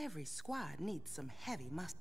Every squad needs some heavy muscle.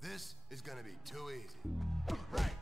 This is gonna be too easy. Right.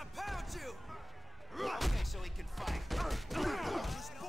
Gonna pound you. Okay, so he can fight.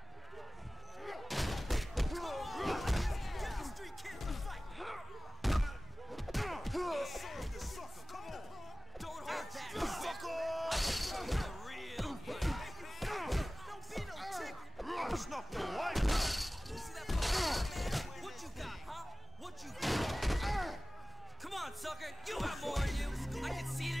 You got more in you. I can see it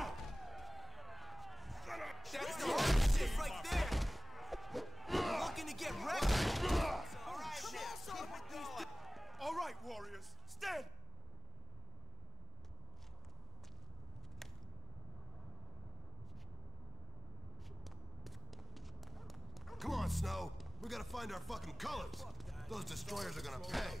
Snow. We gotta find our fucking colors. Those destroyers are gonna pay.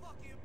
Fuck him.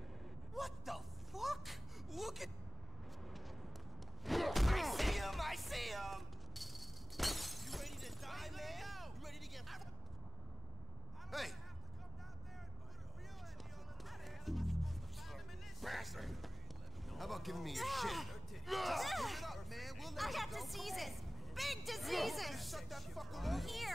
What the fuck? Look at... I see him! I see him! You ready to die, man? You ready to get... Hey, Bastard! how about giving me your ah. shit?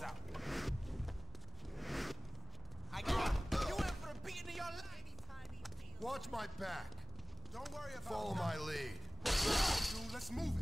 Bitches out. I got it. You for the beating of your life. Watch my back. Don't worry about Follow my lead. Dude, let's move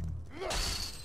it.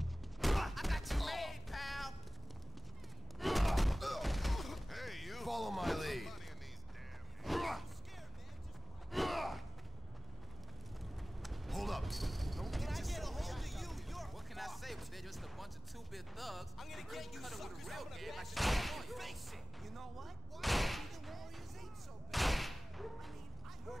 So bad? I mean, I heard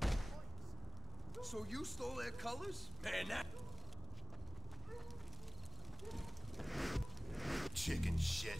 about So you stole their colors? Man, that... Chicken shit.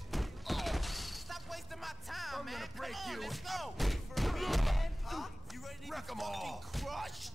Oh, stop wasting my time, I'm man. gonna break Come on, you. let's go. for me, man. Huh? You ready to Wreck get 'em fucking all. crushed?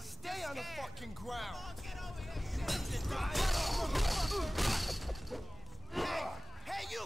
Stay on the fucking ground. Shit. Hey, you!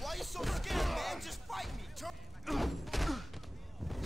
Why you so scared, man? Just fight me. Turn.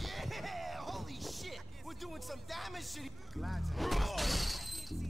Yeah! Holy shit! We're doing some damage to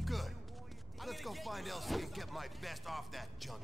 Good. Let's go find Elsie and get my best off that junk.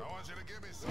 I want you to give me some.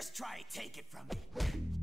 Just try to take it from me.